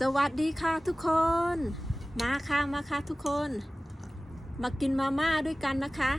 สวัสดีค่ะทุกคน มาค่ะมาค่ะทุกคน มากินมาม่าด้วยกันนะคะ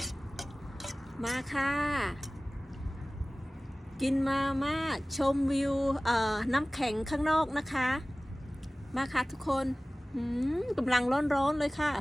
มาค่ะ กินมาม่าชมวิวเอ่อน้ำแข็งข้างนอกนะคะ มาค่ะทุกคนหืมกำลังร้อนๆเลยค่ะ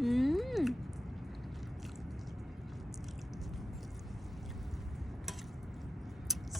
อืม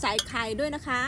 ใส่ไข่ด้วยนะคะ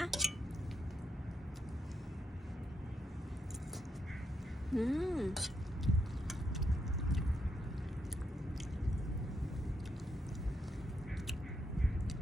อืม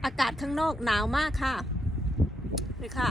อากาศข้างนอกหนาวมากค่ะเลยค่ะ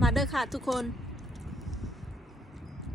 มาเด้อค่ะทุกคน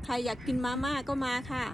ใครอยากกินมาม่าก็มาค่ะ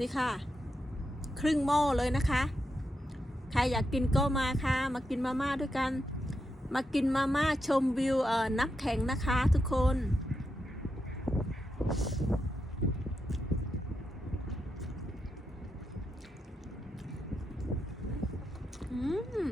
นี่ค่ะ ครึ่งหม้อเลยนะคะ ใครอยากกินก็มาค่ะ มากินมาม่าด้วยกัน มากินมาม่าชมวิวเอ่อน้ำแข็งนะคะทุกคน อืม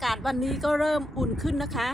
ากาศวันนี้ก็เริ่มอุ่นขึ้นนะคะ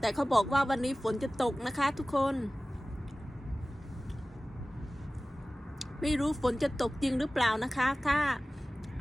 แต่เขาบอกว่าวันนี้ฝนจะตกนะคะทุกคน ไม่รู้ฝนจะตกจริงหรือเปล่านะคะ ถ้า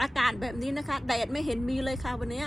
อากาศแบบนี้นะคะ แดดไม่เห็นมีเลยค่ะวันนี้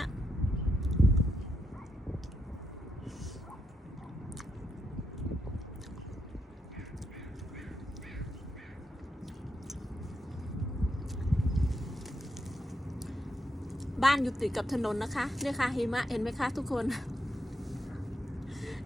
บ้านอยู่ติดกับถนนนะคะเนี่ยค่ะหิมะเห็นไหมคะทุกคน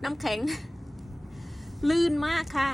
น้ำแข็ง ลื่นมากค่ะ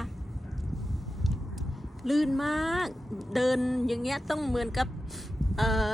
ลื่นมาก เดินอย่างเงี้ยต้องเหมือนกับ เอ่อ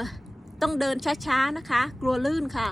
ต้องเดินช้าๆนะคะ กลัวลื่นค่ะ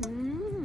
อืม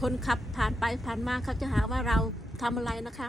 คนขับผ่านไปผ่านมาเขาจะหาว่าเราทำอะไรนะคะ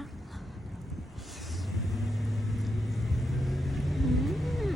อืม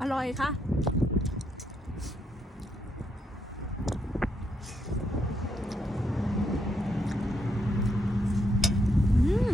อร่อยค่ะอืม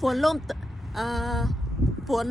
ฝนล่มเอ่อฝน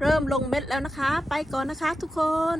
เริ่มลงเม็ดแล้วนะคะ ไปก่อนนะคะทุกคน